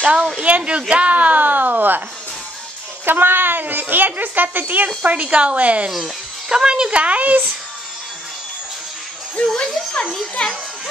Go, Andrew, go! Come on, Andrew's got the dance party going. Come on, you guys.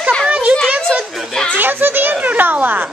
Come on, you dance with dance with Andrew Noah.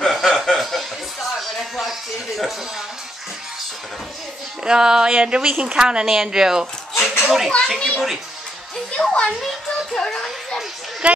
Oh, Andrew, we can count on Andrew. Shake your booty. Shake your booty. If you want me to?